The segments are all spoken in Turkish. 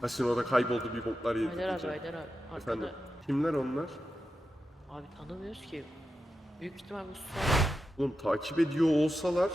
Kasinoda kayboldu bir boklar yedi Haydar abi diyeceğim. Haydar abi. Arkada Efendim. Kimler onlar? abi tanımıyoruz ki. Büyük ihtimal bu susar. Oğlum takip ediyor olsalar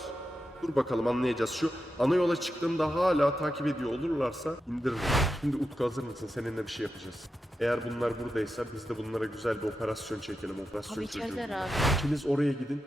dur bakalım anlayacağız. Şu ana yola çıktığımda hala takip ediyor olurlarsa indiririm. Şimdi Utku hazır mısın? Seninle bir şey yapacağız. Eğer bunlar buradaysa biz de bunlara güzel bir operasyon çekelim. Operasyon Abi çocuğu. abi. İkiniz oraya gidin.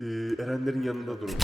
Ee, Erenlerin yanında durun.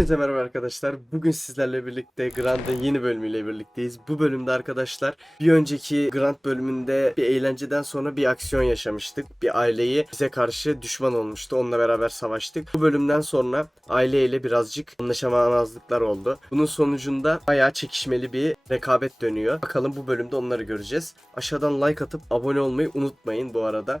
Hepinize merhaba arkadaşlar. Bugün sizlerle birlikte Grand'ın yeni bölümüyle birlikteyiz. Bu bölümde arkadaşlar bir önceki Grand bölümünde bir eğlenceden sonra bir aksiyon yaşamıştık. Bir aileyi bize karşı düşman olmuştu. Onunla beraber savaştık. Bu bölümden sonra aileyle birazcık anlaşamamazlıklar oldu. Bunun sonucunda bayağı çekişmeli bir rekabet dönüyor. Bakalım bu bölümde onları göreceğiz. Aşağıdan like atıp abone olmayı unutmayın bu arada.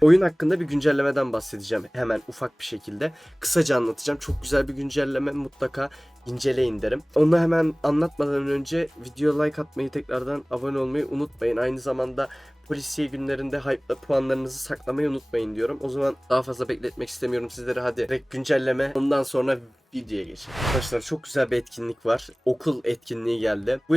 Oyun hakkında bir güncellemeden bahsedeceğim hemen ufak bir şekilde. Kısaca anlatacağım. Çok güzel bir güncelleme mutlaka inceleyin derim. Onu hemen anlatmadan önce video like atmayı tekrardan abone olmayı unutmayın. Aynı zamanda polisiye günlerinde hype puanlarınızı saklamayı unutmayın diyorum. O zaman daha fazla bekletmek istemiyorum sizleri. Hadi direkt güncelleme. Ondan sonra videoya geçelim. Arkadaşlar çok güzel bir etkinlik var. Okul etkinliği geldi. Bu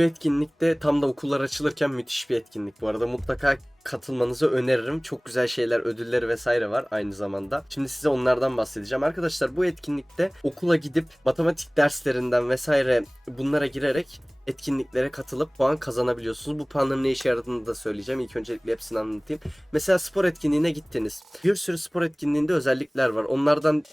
etkinlikte tam da okullar açılırken müthiş bir etkinlik bu arada. Mutlaka katılmanızı öneririm. Çok güzel şeyler, ödülleri vesaire var aynı zamanda. Şimdi size onlardan bahsedeceğim. Arkadaşlar bu etkinlikte okula gidip matematik derslerinden vesaire bunlara girerek etkinliklere katılıp puan kazanabiliyorsunuz. Bu puanların ne işe yaradığını da söyleyeceğim. İlk öncelikle hepsini anlatayım. Mesela spor etkinliğine gittiniz. Bir sürü spor etkinliğinde özellikler var. Onlardan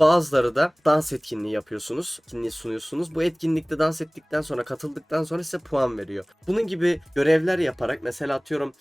bazıları da dans etkinliği yapıyorsunuz. Etkinliği sunuyorsunuz. Bu etkinlikte dans ettikten sonra katıldıktan sonra size puan veriyor. Bunun gibi görevler yaparak mesela atıyorum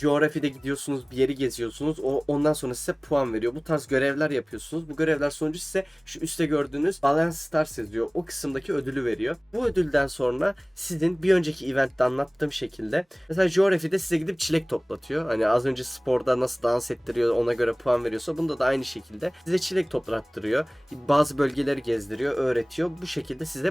Geografide gidiyorsunuz bir yeri geziyorsunuz o ondan sonra size puan veriyor. Bu tarz görevler yapıyorsunuz. Bu görevler sonucu size şu üstte gördüğünüz Balance Stars yazıyor. O kısımdaki ödülü veriyor. Bu ödülden sonra sizin bir önceki eventte anlattığım şekilde mesela Geografide size gidip çilek toplatıyor. Hani az önce sporda nasıl dans ettiriyor ona göre puan veriyorsa bunda da aynı şekilde size çilek toplattırıyor. Bazı bölgeleri gezdiriyor, öğretiyor. Bu şekilde size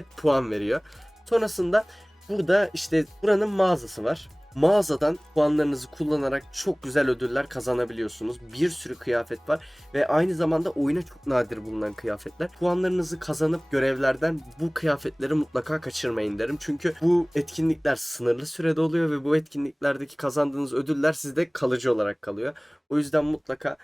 puan veriyor. Sonrasında burada işte buranın mağazası var mağazadan puanlarınızı kullanarak çok güzel ödüller kazanabiliyorsunuz. Bir sürü kıyafet var ve aynı zamanda oyuna çok nadir bulunan kıyafetler. Puanlarınızı kazanıp görevlerden bu kıyafetleri mutlaka kaçırmayın derim. Çünkü bu etkinlikler sınırlı sürede oluyor ve bu etkinliklerdeki kazandığınız ödüller sizde kalıcı olarak kalıyor. O yüzden mutlaka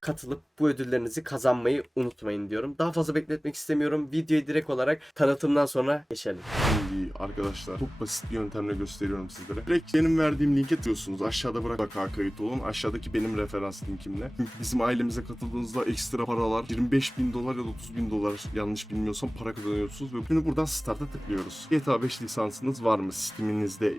katılıp bu ödüllerinizi kazanmayı unutmayın diyorum. Daha fazla bekletmek istemiyorum. Videoyu direkt olarak tanıtımdan sonra geçelim. Şimdi arkadaşlar çok basit bir yöntemle gösteriyorum sizlere. Direkt benim verdiğim linke tıklıyorsunuz. Aşağıda bırak kayıt olun. Aşağıdaki benim referans linkimle. Çünkü bizim ailemize katıldığınızda ekstra paralar 25 bin dolar ya da 30 bin dolar yanlış bilmiyorsam para kazanıyorsunuz. Ve şimdi buradan start'a tıklıyoruz. GTA 5 lisansınız var mı? Steam'inizde,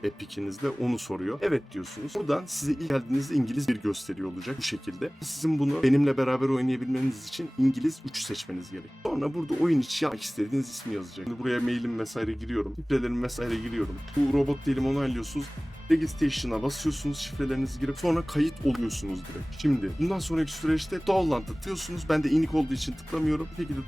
Epic'inizde onu soruyor. Evet diyorsunuz. Buradan size ilk geldiğinizde İngiliz bir gösteriyor olacak bu şekilde. Sizin bunu benimle beraber oynayabilmeniz için İngiliz 3 seçmeniz gerek. Sonra burada oyun içi istediğiniz ismi yazacak. Şimdi buraya mailim vesaire giriyorum. Şifrelerimi vesaire giriyorum. Bu robot değilim onaylıyorsunuz. Registration'a basıyorsunuz şifrelerinizi girip sonra kayıt oluyorsunuz direkt. Şimdi bundan sonraki süreçte download tıklıyorsunuz. Ben de inik olduğu için tıklamıyorum. Bir şekilde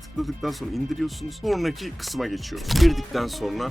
tıkladıktan sonra indiriyorsunuz. Sonraki kısma geçiyoruz. Girdikten sonra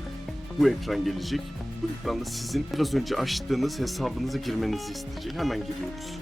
bu ekran gelecek. Bu ekranda sizin biraz önce açtığınız hesabınıza girmenizi isteyecek. Hemen giriyoruz.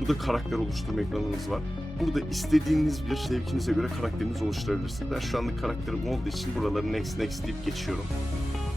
Burada karakter oluşturma ekranınız var. Burada istediğiniz bir zevkinize göre karakterinizi oluşturabilirsiniz. Ben şu anlık karakterim olduğu için buraları next next deyip geçiyorum.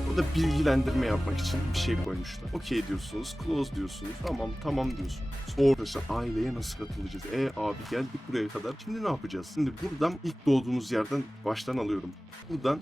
Burada bilgilendirme yapmak için bir şey koymuşlar. Okey diyorsunuz, close diyorsunuz, tamam tamam diyorsunuz. Sonra arkadaşlar aileye nasıl katılacağız? E abi geldik buraya kadar. Şimdi ne yapacağız? Şimdi buradan ilk doğduğunuz yerden baştan alıyorum. Buradan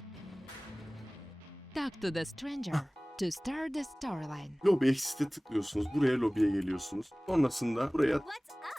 Talk to the stranger to start the storyline. Lobby Exit'e tıklıyorsunuz. Buraya lobiye geliyorsunuz. Sonrasında buraya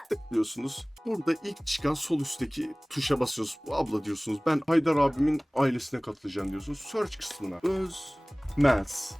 tıklıyorsunuz. Burada ilk çıkan sol üstteki tuşa basıyorsunuz. Bu abla diyorsunuz. Ben Haydar abimin ailesine katılacağım diyorsunuz. Search kısmına öz mens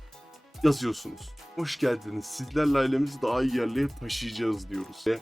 yazıyorsunuz. Hoş geldiniz. Sizlerle ailemizi daha iyi yerlere taşıyacağız diyoruz. Ve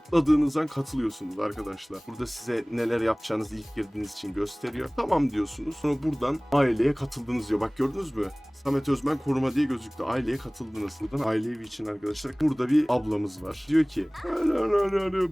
tıkladığınızdan katılıyorsunuz arkadaşlar. Burada size neler yapacağınızı ilk girdiğiniz için gösteriyor. Tamam diyorsunuz. Sonra buradan aileye katıldınız diyor. Bak gördünüz mü? Samet Özmen koruma diye gözüktü. Aileye katıldınız. Buradan aile evi için arkadaşlar. Burada bir ablamız var. Diyor ki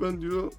ben diyor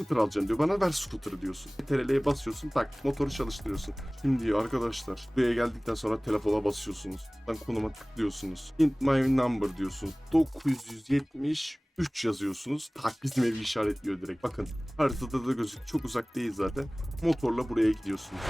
scooter alacağım diyor. Bana ver scooter'ı diyorsun. TRL'ye basıyorsun tak motoru çalıştırıyorsun. Şimdi diyor arkadaşlar buraya geldikten sonra telefona basıyorsunuz. Ben konuma tıklıyorsunuz. Int my number diyorsunuz. 973 3 yazıyorsunuz. Tak bizim evi işaretliyor direkt. Bakın haritada da gözük çok uzak değil zaten. Motorla buraya gidiyorsunuz.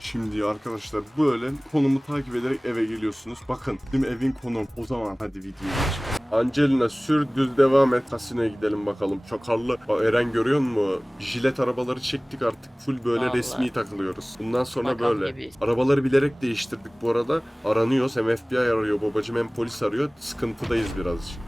Şimdi arkadaşlar böyle konumu takip ederek eve geliyorsunuz. Bakın bizim evin konum. O zaman hadi videoya geçelim. Angelina sür düz devam et kasinoya gidelim bakalım. Çakarlı. Bak Eren görüyor musun? Jilet arabaları çektik artık. Full böyle Vallahi. resmi takılıyoruz. Bundan sonra Makam böyle. gibi. Arabaları bilerek değiştirdik bu arada. Aranıyoruz. Hem FBI arıyor babacım hem polis arıyor. Sıkıntıdayız birazcık.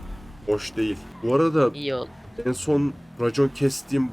Hoş değil. Bu arada İyi oldu. en son racon kestiğim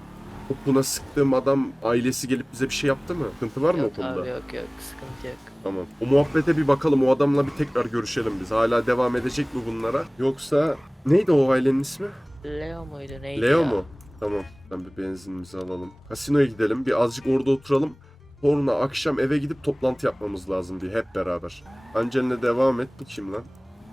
topuna sıktığım adam ailesi gelip bize bir şey yaptı mı? Sıkıntı var mı o Yok konuda? abi yok yok sıkıntı yok. Tamam. O muhabbete bir bakalım. O adamla bir tekrar görüşelim biz. Hala devam edecek mi bunlara? Yoksa neydi o ailenin ismi? Leo muydu neydi Leo ya? mu? Tamam. Ben bir benzinimizi alalım. Kasinoya gidelim. Bir azıcık orada oturalım. Sonra akşam eve gidip toplantı yapmamız lazım diye hep beraber. Angelina devam et. Bu kim lan?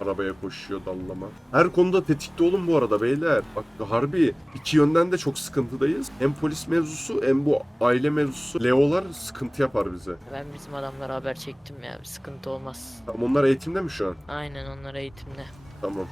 Arabaya koşuyor dallama. Her konuda tetikte olun bu arada beyler. Bak harbi iki yönden de çok sıkıntıdayız. Hem polis mevzusu hem bu aile mevzusu. Leo'lar sıkıntı yapar bize. Ben bizim adamlara haber çektim ya bir sıkıntı olmaz. Tamam onlar eğitimde mi şu an? Aynen onlar eğitimde. Tamam.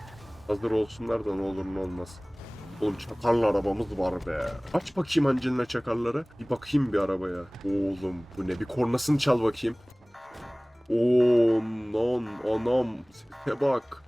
Hazır olsunlar da ne olur ne olmaz. Oğlum çakarlı arabamız var be. Aç bakayım Angelina çakarları. Bir bakayım bir arabaya. Oğlum bu ne? Bir kornasını çal bakayım. Oo non anam. Sese bak.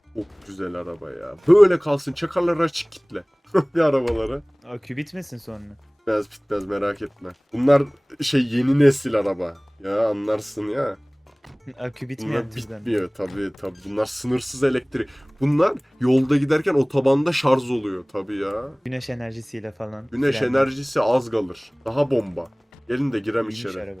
Çok güzel araba ya. Böyle kalsın. Çakarları açık kitle. bir arabaları. Akü bitmesin sonra. Bitmez bitmez merak etme. Bunlar şey yeni nesil araba. Ya anlarsın ya. Akü bitmeyen Bunlar bitmiyor tabii tabii. Bunlar sınırsız elektrik. Bunlar yolda giderken otobanda şarj oluyor tabii ya. Güneş enerjisiyle falan. Güneş frenli. enerjisi az kalır. Daha bomba. Gelin de girem İyiymiş içeri. araba.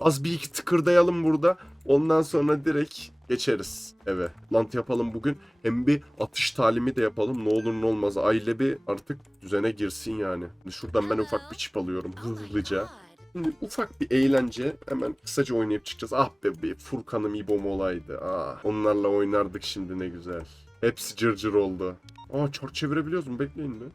Az bir iki tıkırdayalım burada. Ondan sonra direkt geçeriz eve. Lant yapalım bugün. Hem bir atış talimi de yapalım. Ne olur ne olmaz. Aile bir artık düzene girsin yani. Şimdi Şuradan ben ufak bir çip alıyorum hızlıca. Şimdi ufak bir eğlence. Hemen kısaca oynayıp çıkacağız. Ah be bir Furkan'ım İbom olaydı. Ah, onlarla oynardık şimdi ne güzel. Hepsi cırcır oldu. Aa çark çevirebiliyoruz mu? Bekleyin bir.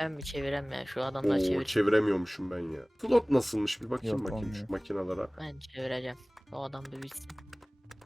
Ben bir çevirem ya şu adamlar Oo, çevir. çeviremiyormuşum ben ya. Slot nasılmış bir bakayım Yok, bakayım olmuyor. şu makinalara. Ben çevireceğim. O adam da bilsin.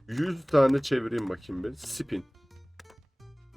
100 tane çevireyim bakayım bir. Spin.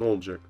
Ne olacak?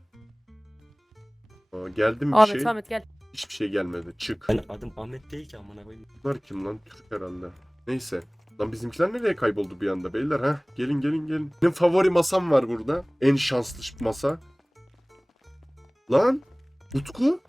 Aa, geldi mi bir Ahmet şey? Ahmet gel. Hiçbir şey gelmedi. Çık. Ben adım Ahmet değil ki amına koyayım. Bunlar kim lan? Türk herhalde. Neyse. Lan bizimkiler nereye kayboldu bir anda beyler ha? Gelin gelin gelin. Benim favori masam var burada. En şanslı masa. Lan Utku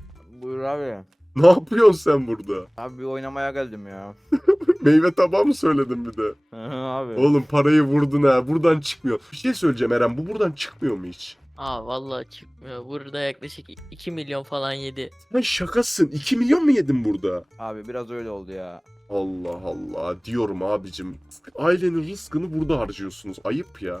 Buyur abi. ne yapıyorsun sen burada? Abi bir oynamaya geldim ya. Meyve tabağı mı söyledin bir de? abi. Oğlum parayı vurdun ha. Buradan çıkmıyor. Bir şey söyleyeceğim Eren. Bu buradan çıkmıyor mu hiç? Aa vallahi çıkmıyor. Burada yaklaşık 2 milyon falan yedi. Sen şakasın. 2 milyon mu yedin burada? Abi biraz öyle oldu ya. Allah Allah diyorum abicim. Ailenin rızkını burada harcıyorsunuz. Ayıp ya.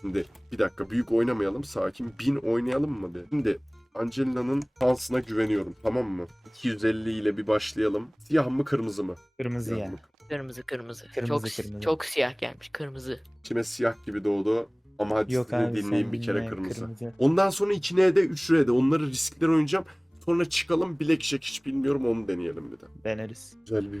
Şimdi bir dakika büyük oynamayalım. Sakin. Bin oynayalım mı bir? Şimdi Angelina'nın şansına güveniyorum tamam mı? 250 ile bir başlayalım. Siyah mı kırmızı mı? Kırmızı Siyah ya. mı? Kırmızı kırmızı. Kırmızı, çok kırmızı. çok siyah gelmiş kırmızı. İçime siyah gibi doğdu. Ama hadi Yok sizin abi dinleyeyim sen bir kere dinle, kırmızı. Ondan sonra 2N'de 3R'de onları riskler oynayacağım. Sonra çıkalım Blackjack hiç bilmiyorum onu deneyelim bir de. Deneriz. Güzel bir,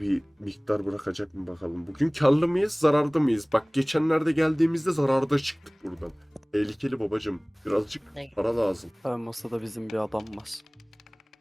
bir miktar bırakacak mı bakalım. Bugün karlı mıyız, zararda mıyız? Bak geçenlerde geldiğimizde zararda çıktık buradan. Tehlikeli babacım. Birazcık Ne? para lazım. Abi masada bizim bir adam var.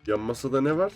Yan masada ne var?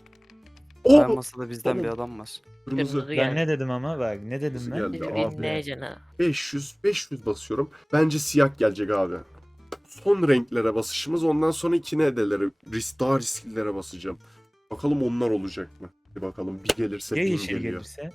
Abi Oh! masada bizden bir adam var. Kırmızı. Kırmızı Ben ne dedim ama bak ne dedim Kırmızı ben? geldi. Abi. dinleyeceksin ha. 500, 500 basıyorum. Bence siyah gelecek abi. Son renklere basışımız ondan sonra ikine edelere, risk, daha risklilere basacağım. Bakalım onlar olacak mı? Bir bakalım bir gelirse Ya bin yeşil geliyor. gelirse?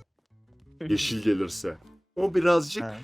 Yeşil gelirse. O birazcık Ha.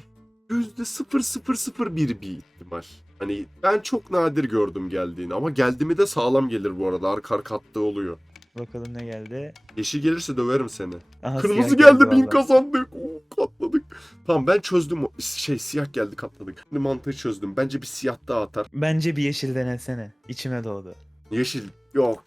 Yüzde sıfır sıfır sıfır bir bir ihtimal. Hani ben çok nadir gördüm geldiğini ama geldi mi de sağlam gelir bu arada. Arka arka attığı oluyor. Bakalım ne geldi. Yeşil gelirse döverim seni. Aha, Kırmızı siyah geldi bin vallahi. kazandık. Oo, katladık. Tamam ben çözdüm. o- Şey siyah geldi katladık. Şimdi mantığı çözdüm. Bence bir siyah daha atar. Bence bir yeşil denesene. İçime doğdu. Yeşil yok.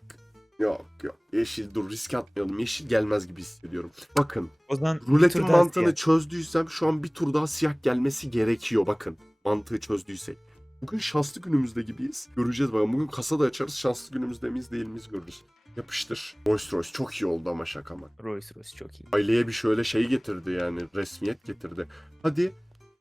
Yok yok. Yeşil dur risk atmayalım. Yeşil gelmez gibi hissediyorum. Bakın O zaman ruletin mantığını siyah. çözdüysem şu an bir tur daha siyah gelmesi gerekiyor. Bakın mantığı çözdüysek. Bugün şanslı günümüzde gibiyiz. Göreceğiz bakalım. Bugün kasada açarız. Şanslı günümüzde miyiz değil miyiz görürüz. Yapıştır. Rolls Royce çok iyi oldu ama şaka mı? Rolls Royce çok iyi. Aileye bir şöyle şey getirdi yani. Resmiyet getirdi. Hadi.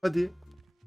Hadi.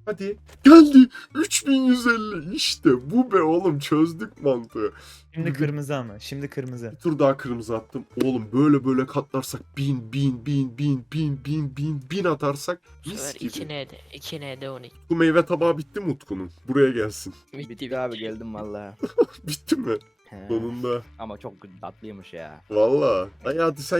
Hadi. Geldi. 3150. İşte bu be oğlum çözdük mantığı. Şimdi kırmızı ama. Şimdi kırmızı. Bir tur daha kırmızı attım. Oğlum böyle böyle katlarsak bin bin bin bin bin bin bin bin atarsak Bu mis sefer gibi. 2N'de. 2N'de 12. Bu meyve tabağı bitti mi Utku'nun? Buraya gelsin. Bitti Bitti abi geldim valla. bitti mi? He. Sonunda. Ama çok tatlıymış ya. Valla. Hayatı sen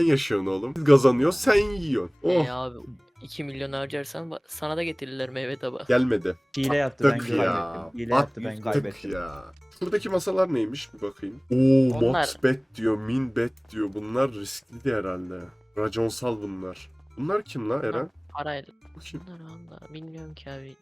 yaşıyorsun oğlum. Biz kazanıyoruz sen yiyorsun. Oh. E abi 2 milyon harcarsan ba- sana da getirirler meyve tabağı. Gelmedi. Hile yaptı ben Tık ya. Hile yaptı ben Battık kaybettim. ya. Şuradaki masalar neymiş bir bakayım. Oo Onlar- max bet diyor, min bet diyor. Bunlar riskli de herhalde. Raconsal bunlar. Bunlar kim la Eren? Parayla. Bu kim? Bunlar valla bilmiyorum ki abi.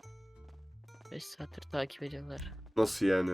5 saattir takip ediyorlar. Nasıl yani?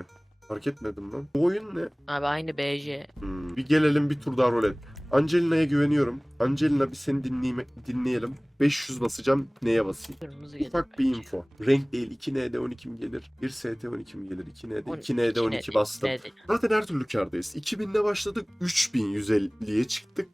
Fark etmedim lan. Bu oyun ne? Abi aynı BJ. Hmm, Bir gelelim bir tur daha rol et. Angelina'ya güveniyorum. Angelina bir seni dinleyme, dinleyelim. 500 basacağım. Neye basayım? Kırmızı gelir Ufak bir bence. info. Renk değil. 2N'de 12 mi gelir? 1 ST 12 mi gelir? 2N'de On- 2N'de 12 2N'de, bastım. 2N'de. Zaten her türlü kardayız. 2000'de başladık. 3150'ye çıktık.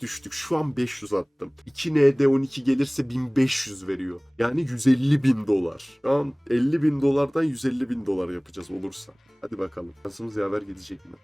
Düştük. Şu an 500 attım. 2N'de 12 gelirse 1500 veriyor. Yani 150 bin dolar. Şu an 50 bin dolardan 150 bin dolar yapacağız olursa. Hadi bakalım. Şansımız yaver gidecek mi?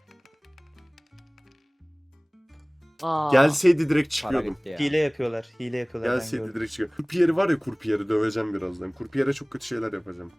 Aa, Gelseydi direkt çıkıyordum. gitti ya. Hile yapıyorlar. Hile yapıyorlar ben Gelseydi gördüm. direkt çıkıyor. Kurpiyeri var ya kurpiyeri döveceğim birazdan. Kurpiyere çok kötü şeyler yapacağım.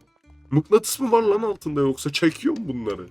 Mıknatıs mı var lan altında yoksa çekiyor mu bunları?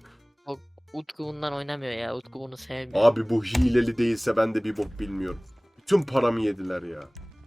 Utku bundan oynamıyor ya. Utku bunu sevmiyor. Abi bu hileli değilse ben de bir bok bilmiyorum. Bütün paramı yediler ya.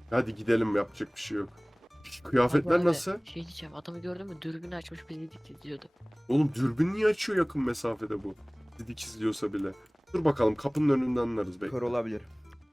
Hadi gidelim yapacak bir şey yok. Kıyafetler Abi, nasıl? Şey diyeceğim adamı gördün mü? Dürbünü açmış bizi dikiyordu. Oğlum dürbün niye açıyor yakın mesafede bu? Didik izliyorsa bile. Dur bakalım kapının önünde anlarız Kör bekle. olabilir.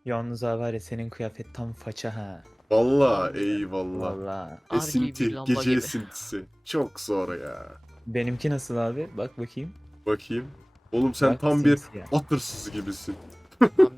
Yalnız abi var ya senin kıyafet tam faça ha. Valla eyvallah. Valla. Esinti, gece gibi. esintisi. Çok zor ya. Benimki nasıl abi? Bak bakayım. Bakayım. Oğlum sen Bak, tam bir simsiyah. at hırsızı gibisin.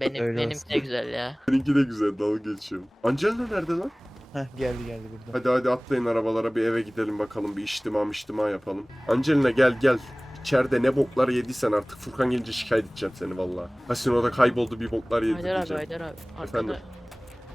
Benim Öyle benim olsun. de güzel ya. Seninki de güzel dalga geçiyorum. Angelina nerede lan? Heh geldi geldi burada. Hadi hadi atlayın arabalara bir eve gidelim bakalım bir içtima mıştima yapalım. Angelina gel gel. İçeride ne boklar yediysen artık Furkan gelince şikayet edeceğim seni valla. Kasinoda kayboldu bir boklar yedi Haydar abi diyeceğim. Haydar abi. Efendim? Arkada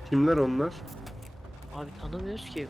Kimler onlar? abi tanımıyoruz ki.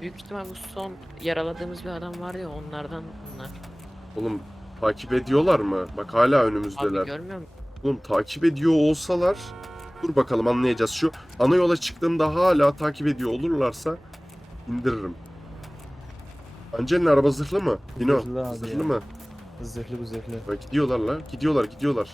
Büyük ihtimal bu son yaraladığımız bir adam var ya onlardan bunlar. Oğlum takip ediyorlar mı? Bak hala Abi önümüzdeler. görmüyor musun? Oğlum takip ediyor olsalar dur bakalım anlayacağız. Şu ana yola çıktığımda hala takip ediyor olurlarsa indiririm. Angelina araba zırhlı mı? Dino Zırhlı abi zırhlı ya. mı? Zırhlı bu zırhlı. Bak gidiyorlar la. Gidiyorlar gidiyorlar.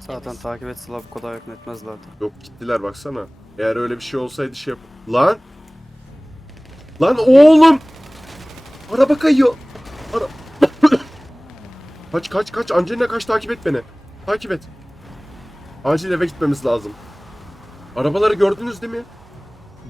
Zaten takip etseler bu kadar yakın etmez zaten. Yok gittiler baksana. Eğer öyle bir şey olsaydı şey yap. Lan! Lan oğlum! Araba kayıyor. Ara... kaç kaç kaç. Angelina kaç takip et beni. Takip et. Acil eve gitmemiz lazım. Arabaları gördünüz değil mi?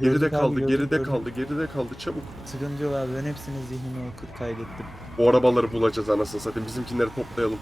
Geride abi, kaldı, gördük, geride gördük. kaldı, geride kaldı. Çabuk. Sıkıntı yok abi ben hepsinin zihnini oku kaydettim. Bu arabaları bulacağız anasını satayım. Bizimkileri toplayalım.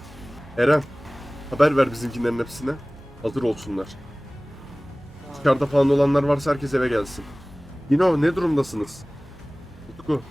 Eren, haber ver bizimkilerin hepsine. Hazır olsunlar. Dışarıda falan olanlar varsa herkes eve gelsin. Dino ne durumdasınız? Utku,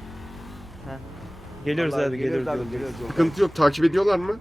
Geliyoruz Vallahi abi geliyoruz. geliyoruz. yolda. sıkıntı yok. Takip ediyorlar mı?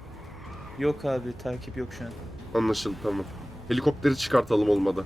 Yok abi takip yok şu an. Anlaşıldı tamam. Helikopteri çıkartalım olmadı.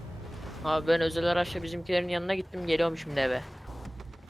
Abi ben özel araçla bizimkilerin yanına gittim geliyorum şimdi eve.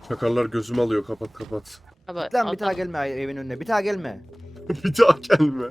Çakarlar gözümü alıyor. Kapat kapat. Abi Lan bir daha gelme evin önüne. Bir daha gelme. bir daha gelme.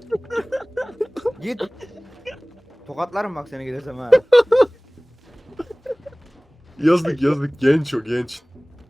Git. Tokatlarım bak seni gidersem ha. Yazdık yazdık. Genç o genç.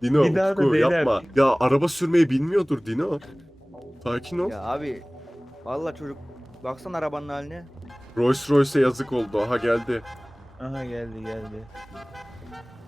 Dino, Bir daha da Utku beyler. yapma. Ya araba sürmeyi bilmiyordur Dino. Sakin ol. ya abi. Vallahi çocuk. Baksana arabanın haline. Rolls Royce'e yazık oldu. Aha geldi. Aha geldi geldi.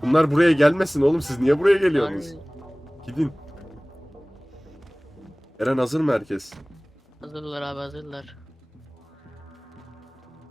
Bunlar buraya gelmesin oğlum. Siz niye buraya geliyorsunuz? Yani Gidin. Eren hazır mı herkes? hazırlar abi hazırlar.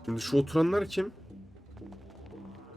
Şimdi şu oturanlar kim?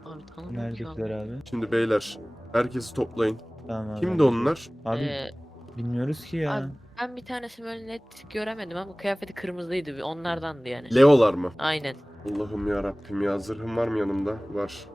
Abi tanımıyorum ki Neredekiler abi. abi? Şimdi beyler herkesi toplayın. Tamam abi. Kimdi onlar? Abi Ee, bilmiyoruz ki ya. abi- ben bir tanesi böyle net göremedim ama kıyafeti kırmızıydı onlardandı yani. Leolar mı? Aynen. Allah'ım ya Rabbim ya zırhım var mı yanımda? Var.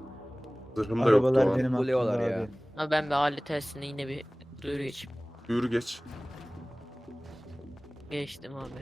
Zırhım da yoktu o Arabalar an. benim Buluyorlar aklımda ya. abi. Abi ben bir aile telsizine yine bir duyuru geçip Yürü geç. geçtim abi.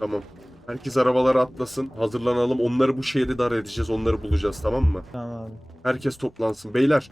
Tamam. Herkes arabalara atlasın. Hazırlanalım. Onları bu şehri dar edeceğiz. Onları bulacağız tamam mı? Tamam abi. Herkes toplansın. Beyler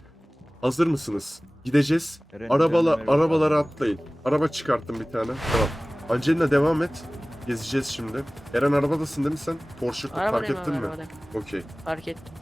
Hazır mısınız? Gideceğiz. Eren, Arabala, Eren, Eren, arabalara atlayın. Araba çıkarttım bir tane. Tamam. Angelina devam et. Gezeceğiz şimdi. Eren arabadasın değil mi sen? Porsche fark ettin abi mi? Okey. Fark ettim.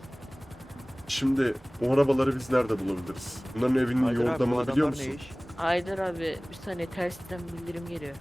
Şimdi o arabaları biz nerede bulabiliriz? Bunların evinin Haydar abi, bu yordamını biliyor musun? Haydar abi bir saniye telsizden bildirim geliyor.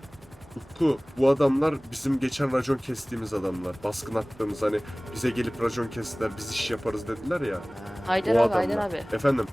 Utku bu adamlar bizim geçen racon kestiğimiz adamlar. Baskın attığımız hani bize gelip racon kestiler biz iş yaparız dediler ya. Haydar O abi Haydar adamlar. abi. Efendim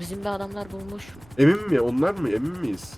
Bizim bir adamlar bulmuş. emin mi? Onlar mı? Emin miyiz?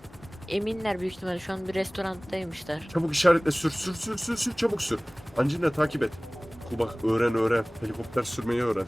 Eminler büyük ihtimalle şu an bir restoranttaymışlar. Çabuk işaretle sür sür sür sür sür çabuk sür. Angelina takip et. Utku bak öğren öğren. Helikopter sürmeyi öğren.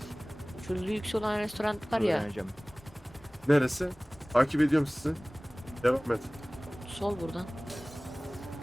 Şu lüks olan restoran var ya. Öğreneceğim. Neresi? Takip ediyorum sizi. Devam et. Sol buradan.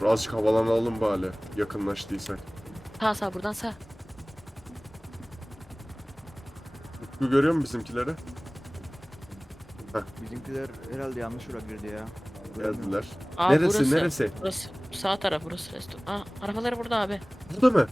Azıcık havalanalım bari yakınlaştıysak. Sağ sağ buradan sağ. Utku görüyor musun bizimkileri? Bizimkiler herhalde yanlış yola girdi ya. Geldiler. Aa, neresi burası. neresi? Burası. Sağ taraf burası restoran. Aa arabaları burada abi. Burada mı?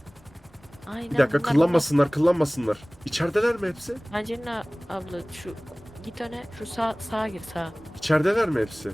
Aynen. Bir dakika bunlar kıllanmasınlar kıllanmasınlar. İçerideler mi hepsi? Angelina abla şu git öne şu sağ sağa gir sağa. İçerideler mi hepsi?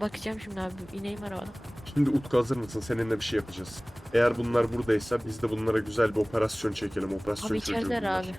Bakacağım şimdi abi ineyim arabadan. Şimdi Utku hazır mısın? Seninle bir şey yapacağız. Eğer bunlar buradaysa biz de bunlara güzel bir operasyon çekelim. Operasyon Abi çocuğu içerideler bunlar. abi.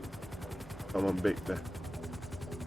Tamam bekle.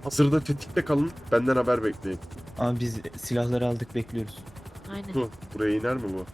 Hazırda tetikte kalın. Benden haber bekleyin. Abi biz silahları aldık bekliyoruz. Aynen. Utku buraya iner mi bu?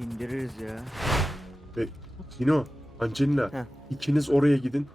İndiririz ya. Kino, Angelina. Heh. ikiniz oraya gidin.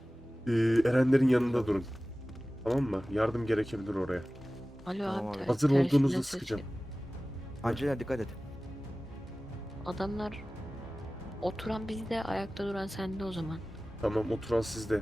Ee, Erenlerin yanında durun. Tamam mı? Yardım gerekebilir oraya. Alo Tamam abi. Hazır tersinden olduğunuzda ses sıkacağım. Angelina dikkat et. Adamlar oturan bizde ayakta duran sende o zaman. Tamam oturan sizde.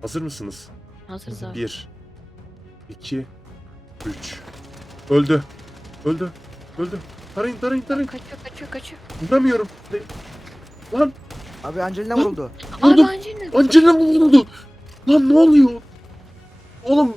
Hazır mısınız? Hazırız abi. 1 2 3 Öldü. Öldü. Öldü. Tarayın tarayın tarayın. Kaçıyor kaçıyor kaçıyor. Vuramıyorum. Ne- Lan Abi Angelina vuruldu. Abi Vurdum. Angelina. Angelina vuruldu. Lan ne oluyor? Oğlum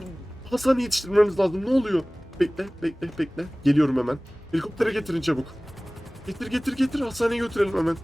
Hasan'ı yetiştirmemiz lazım. Ne oluyor? Bekle, bekle, bekle. Geliyorum hemen. Helikoptere getirin çabuk. Getir, getir, getir. Hastaneye götürelim hemen.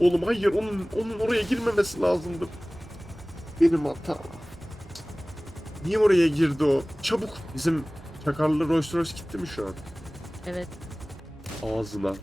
Oğlum hayır, onun onun oraya girmemesi lazımdı. Benim hata. Niye oraya girdi o? Çabuk. Bizim çakarlı Rolls Royce gitti mi şu an? Evet. Ağzına.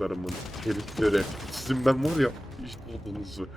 Larımın heriflere. Sizin ben var ya. işte olduğunuzu.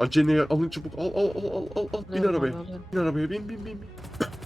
Acene'ye alın çabuk. Al al al al al. al. Bin alıyorum arabaya. abi. Bin arabaya bin bin bin bin.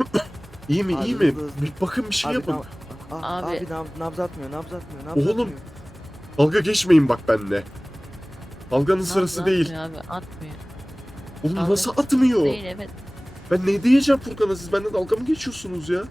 iyi mi iyi Abi, mi? hızlı, hızlı. Bir bakın bir şey abi, yapın. nam- Ah, Abi. abi, nab nabız atmıyor, nabız atmıyor, nabız Oğlum. atmıyor. Dalga geçmeyin bak benimle. Dalganın sırası değil. Abi atmıyor. Oğlum Dalga nasıl atmıyor? Değil evet. Ben ne diyeceğim Furkan'a siz benden dalga mı geçiyorsunuz ya?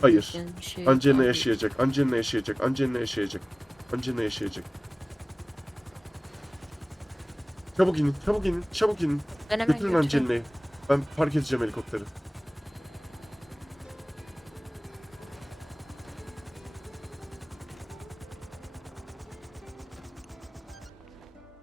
Hayır. Şey Angelina yaşayacak. Angelina yaşayacak. Angelina yaşayacak. Angelina yaşayacak. Çabuk inin, çabuk inin, çabuk inin. Ben hemen Götürün. Angelina'yı. Ben park edeceğim helikopteri.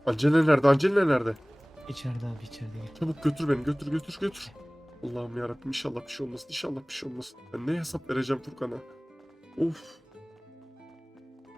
Angelina nerede? Angelina nerede? İçeride abi içeride. Çabuk götür beni. Götür götür götür. Allah'ım yarabbim inşallah bir şey olmasın. İnşallah bir şey olmasın. Ben ne hesap vereceğim Furkan'a? Of.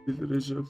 Delireceğim.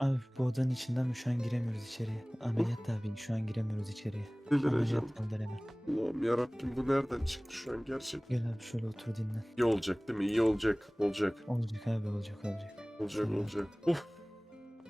Abi bu odanın içinden şu an giremiyoruz içeriye? Ameliyat abi şu an giremiyoruz içeriye. Delireceğim. Ameliyat kaldılar hemen. Allah'ım yarabbim bu nereden çıktı şu an gerçek? Gel abi şöyle otur dinlen. İyi olacak değil mi? İyi olacak. Olacak. Olacak abi olacak olacak. Olacak Tamam. olacak. Of.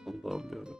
Allah'ım yarabbim.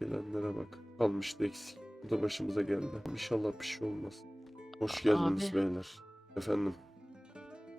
Gelenlere bak. Kalmıştı eksik. Bu da başımıza geldi. İnşallah bir şey olmaz. Hoş geldiniz Abi. beyler. Efendim.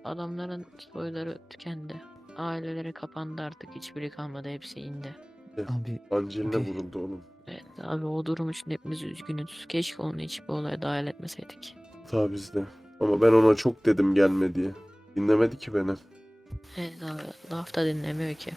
Adamların soyları tükendi. Aileleri kapandı artık hiçbiri kalmadı hepsi indi. Abi Angelina Okey. vuruldu oğlum. Evet abi o durum için hepimiz üzgünüz. Keşke onu hiç bu olaya dahil etmeseydik. Ta bizde. Ama ben ona çok dedim gelme diye. Dinlemedi ki beni. Evet abi lafta dinlemiyor ki.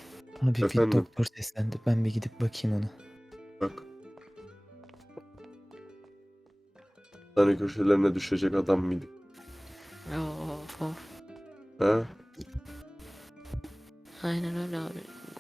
abi bir Efendim? doktor seslendi. Ben bir gidip bakayım ona. Bak. Hani köşelerine düşecek adam mıydı? Of of. He? Aynen öyle abi.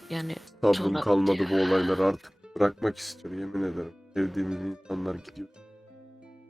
Yani Sabrım kalmadı bu olaylar artık. Bırakmak istiyor yemin ederim. Sevdiğimiz insanlar gidiyor.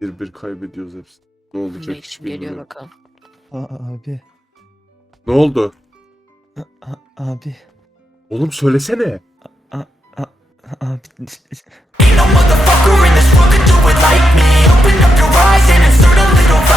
Bir bir kaybediyoruz hepsini. Ne olacak hiç geliyor bilmiyorum. bakalım. Aa abi. Ne oldu? A- a- abi. Oğlum söylesene. Abi. Ain't no motherfucker like a rising and start a little fight